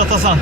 Atasan.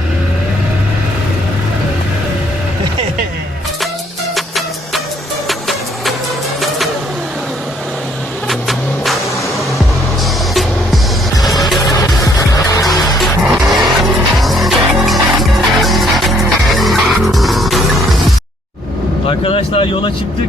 Arkadaşlar yola çıktık.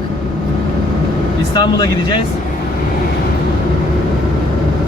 İstanbul'a gideceğiz.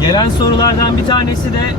Gelen sorulardan bir tanesi de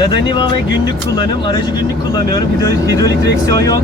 Lada Niva ve günlük kullanım. Aracı günlük kullanıyorum. Hidro- hidrolik direksiyon yok.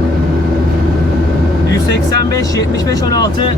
185 75 16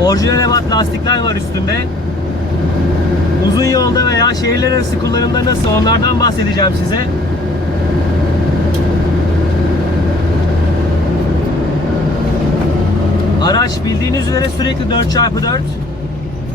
orijinal ebat lastikler var üstünde. Uzun yolda veya şehirler arası kullanımda nasıl onlardan bahsedeceğim size. Araç bildiğiniz üzere sürekli 4x4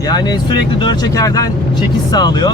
yani sürekli 4 çekerden çekiş sağlıyor.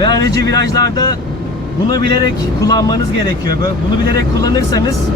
Ve aracı virajlarda bunu bilerek kullanmanız gerekiyor. Bunu bilerek kullanırsanız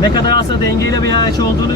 ne kadar aslında dengeyle bir araç olduğunu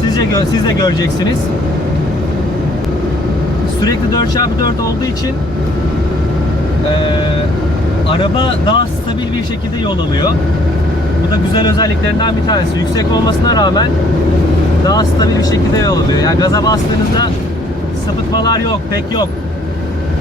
sizce siz de göreceksiniz. Sürekli 4x4 olduğu için eee, araba daha stabil bir şekilde yol alıyor. Bu da güzel özelliklerinden bir tanesi. Yüksek olmasına rağmen daha stabil bir şekilde yol alıyor. Yani gaza bastığınızda sapıtmalar yok, pek yok.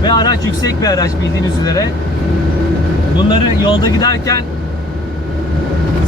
Ve araç yüksek bir araç bildiğiniz üzere. Bunları yolda giderken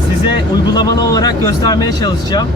size uygulamalı olarak göstermeye çalışacağım.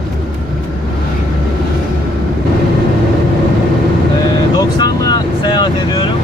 Ee, 90'la seyahat ediyorum.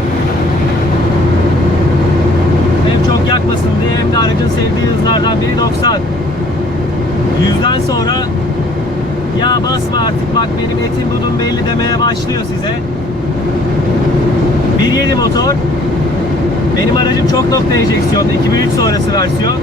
Hem çok yakmasın diye hem de aracın sevdiği hızlardan biri 90. 100'den sonra ya basma artık bak benim etim budum belli demeye başlıyor size. Benim aracım çok nokta enjeksiyonlu. 2003 sonrası versiyon.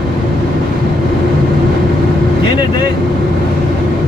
Gene de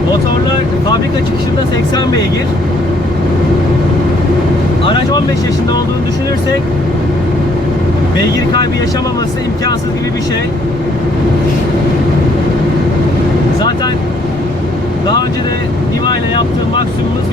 motorlar fabrika çıkışında 80 beygir. Araç 15 yaşında olduğunu düşünürsek beygir kaybı yaşamaması imkansız gibi bir şey. Zaten daha önce de Niva ile yaptığım maksimumumuz 120-130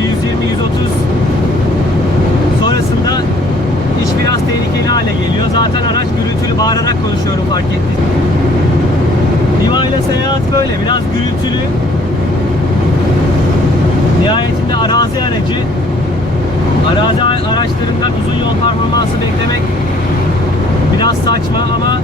sonrasında iş biraz tehlikeli hale geliyor. Zaten araç gürültülü bağırarak konuşuyorum fark ettiniz. Niva ile seyahat böyle biraz gürültülü. Nihayetinde arazi aracı. Arazi araçlarından uzun yol performansı beklemek biraz saçma ama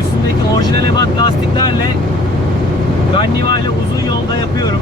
üstündeki orijinal ebat lastiklerle ben Niva ile uzun yolda yapıyorum.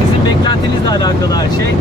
Sizin beklentinizle alakalı her şey.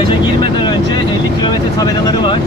Viraja girmeden önce 50 kilometre tabelaları var.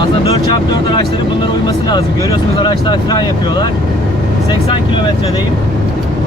Aslında 4x4 araçların bunlara uyması lazım. Görüyorsunuz araçlar fren yapıyorlar. 80 kilometredeyim.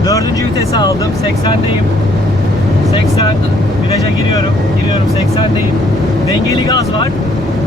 Dördüncü vitesi aldım. 80'deyim. 80 viraja giriyorum. Giriyorum 80'deyim. Dengeli gaz var.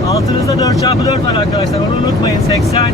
Altınızda 4x4 var arkadaşlar. Onu unutmayın. 80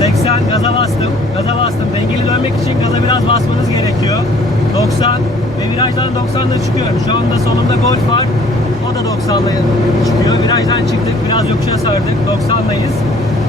80 gaza bastım. Gaza bastım. Dengeli dönmek için gaza biraz basmanız gerekiyor. 90 ve virajdan 90'la çıkıyorum. Şu anda solumda Golf var. O da 90'la çıkıyor. Virajdan çıktık. Biraz yokuşa sardık. 90'layız.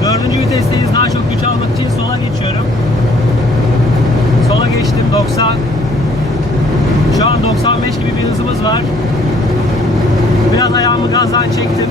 Dördüncü vitesteyiz. Daha çok güç almak için sola geçiyorum. Sola geçtim. 90. Şu an 95 gibi bir hızımız var. Biraz ayağımı gazdan çektim.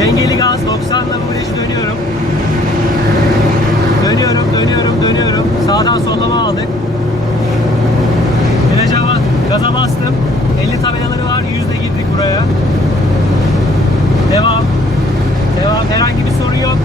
Dengeli gaz 90'la bu virajı dönüyorum. Dönüyorum, dönüyorum, dönüyorum. Sağdan sollama aldık. Viraja bas, gaza bastım. 50 tabelaları var. 100'le girdik buraya. Devam. Devam. Herhangi bir sorun yok.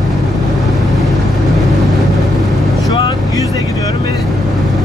Şu an 100'le gidiyorum ve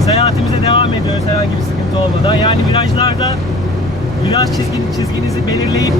seyahatimize devam ediyoruz herhangi bir sıkıntı olmadan. Yani virajlarda viraj çizgin, çizginizi belirleyip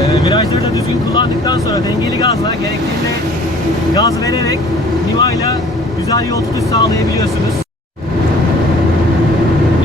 e, virajları da düzgün kullandıktan sonra dengeli gazla gerektiğinde gaz vererek Niva ile güzel yol tutuş sağlayabiliyorsunuz.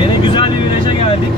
Yine güzel bir viraja geldik.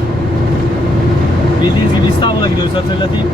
Bildiğiniz gibi İstanbul'a gidiyoruz hatırlatayım.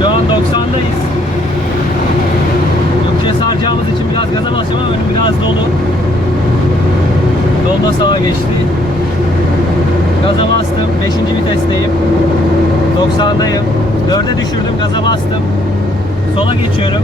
Şu an 90'dayız. Yokuşa saracağımız için biraz gaza basacağım ama önüm biraz dolu. Dolma sağa geçti. Gaza bastım. 5. vitesteyim. 90'dayım. 4'e düşürdüm. Gaza bastım. Sola geçiyorum.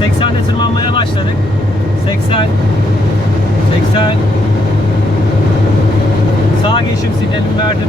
80'le tırmanmaya başladık. 80 80 Sağa geçim sinyalimi verdim.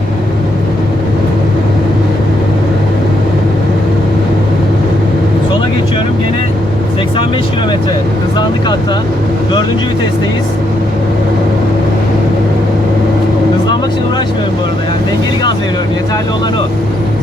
Sola geçiyorum. Gene 85 kilometre hızlandık hatta. Dördüncü vitesteyiz. Hızlanmak için uğraşmıyorum bu arada yani dengeli gaz veriyorum yeterli olan o.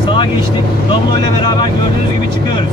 Sağa geçtik. Domlo ile beraber gördüğünüz gibi çıkıyoruz.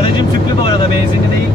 Aracım tüplü bu arada benzinli değil.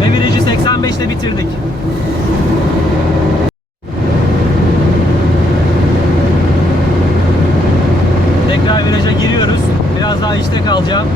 Ve virajı 85 ile bitirdik. Tekrar viraja giriyoruz. Biraz daha içte kalacağım.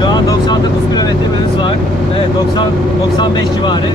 Şu an 99 kilometre bir hız var. Evet 90 95 civarı.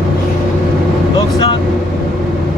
90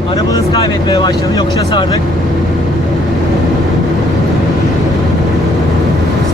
araba hız kaybetmeye başladı. Yokuşa sardık.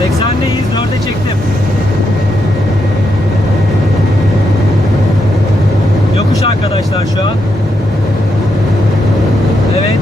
80'deyiz. 4'e çektim. Yokuş arkadaşlar şu an. Evet.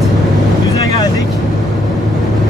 Düze geldik.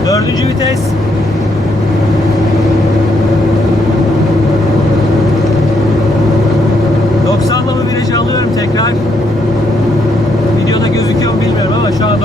Dördüncü vites.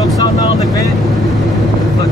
90'da aldık ve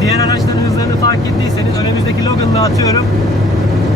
diğer araçların hızlarını fark ettiyseniz önümüzdeki Logan'la atıyorum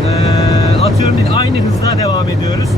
ee, atıyorum değil aynı hızla devam ediyoruz.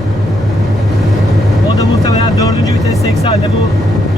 O da muhtemelen 4. vites 80'de bu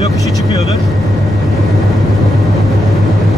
yokuşu çıkıyordur.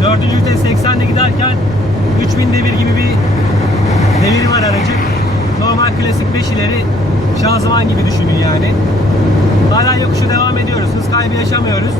4. vites 80'de giderken 3000 devir gibi bir devir var aracın. Normal klasik 5 ileri şanzıman gibi düşünün yani. Hala yokuşu devam ediyoruz. Hız kaybı yaşamıyoruz.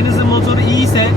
Aracınızın motoru iyiyse,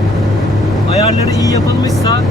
ayarları iyi yapılmışsa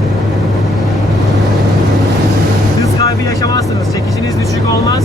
hız kaybı yaşamazsınız. Çekişiniz düşük olmaz.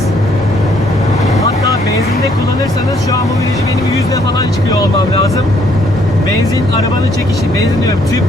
Hatta benzinde kullanırsanız şu an bu virajı benim yüzde falan çıkıyor olmam lazım. Benzin arabanın çekişi, benzin diyorum tüp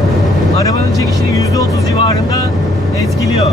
arabanın çekişini yüzde otuz civarında etkiliyor.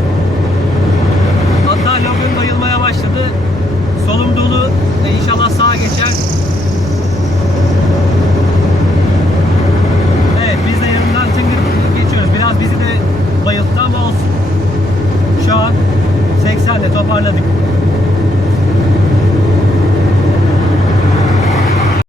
Hatta Logan bayılmaya başladı. Solum dolu. E, inşallah sağa geçer.